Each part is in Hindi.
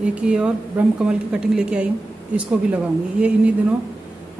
एक ही और ब्रह्म कमल की कटिंग लेके आई हूँ। इसको भी लगाऊँगी। ये इन्हीं दिनों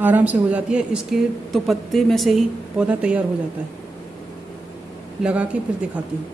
आराम से हो जाती है। इसके तो पत्ते में से ही पौधा तैयार हो जाता है। लगा के फिर दिखाती हूँ।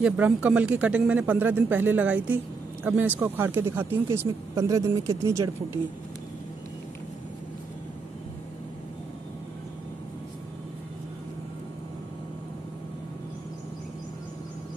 ये ब्रह्म कमल की कटिंग मैंने पंद्रह दिन पहले लगाई थी। अब मैं इसको उखाड़ के दिखाती हूँ कि इसमें पंद्रह दिन में कितनी जड़ फूटी है।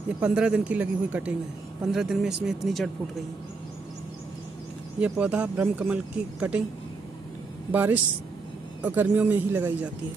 ये पंद्रह दिन की लगी हुई कटिंग है। पंद्रह दिन में इसमें इतनी जड़ फूट गई। ये पौधा ब्रह्म कमल की कटिंग बारिश और गर्मियों में ही लगाई जाती है।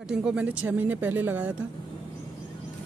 कटिंग को मैंने छः महीने पहले लगाया था।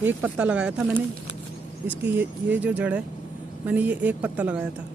एक पत्ता लगाया था मैंने। इसकी ये ये जो जड़ है, मैंने ये एक पत्ता लगाया था।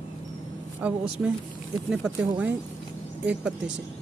अब उसमें इतने पत्ते हो गए एक पत्ते से।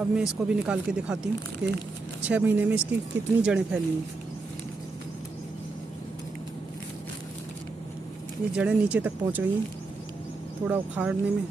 अब मैं इसको भी निकाल के दिखाती हूँ कि छः महीने में इसकी कितनी जड़ें फैली हुई ये जड़ें नीचे तक पहुँच गई हैं। थोड़ा उखाड़ने में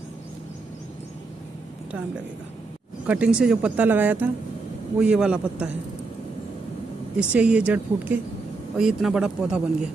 टाइम लगेगा। कटिंग से जो पत्ता लगाया था, वो ये वाला पत्ता है। इससे ये जड़ फूट के और ये इतना बड़ा पौधा बन गया।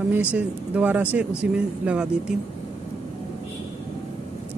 अब मैं इसे दोबारा से उसी में लगा देती हूँ।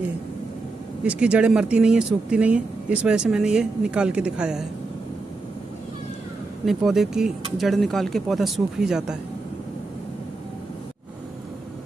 ये इसकी जड़ें मरती नहीं है, सूखती नहीं है। इस वजह से मैंने ये निकाल के दिखाया है। नहीं, पौधे की जड़ निकाल के पौधा सूख भी जाता है।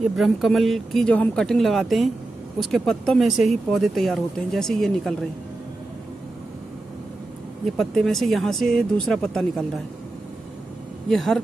ये ब्रह्म कमल की जो हम कटिंग लगाते हैं, उसके पत्तों में से ही पौधे तैयार होते हैं, जैसे ये निकल रहे हैं। ये पत्ते में से यहाँ से ये दूसरा पत्ता निकल रहा है। ये हर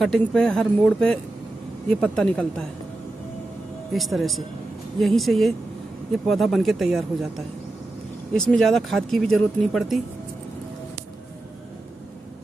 कटिंग पे, हर मोड़ पे ये पत्ता निकलता है, इस तरह से। यहीं से ये ये पौधा बनके तैयार हो जाता है। इसमें ज़्यादा खाद की भी ज़रूरत नहीं पड़ती।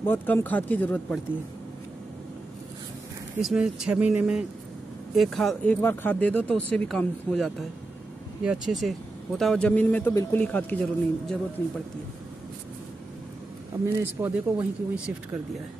बहुत कम खाद की ज़रूरत पड़ती है। इसमें छः महीने में एक खाद एक बार खाद दे दो तो उससे भी काम हो जाता है। ये अच्छे से होता है और ज़मीन में तो बिल्कुल ही खाद की ज़रूरत नहीं, ज़रूरत नहीं पड़ती है। अब मैंने इस पौधे को वहीं की वहीं शिफ्ट कर दिया है।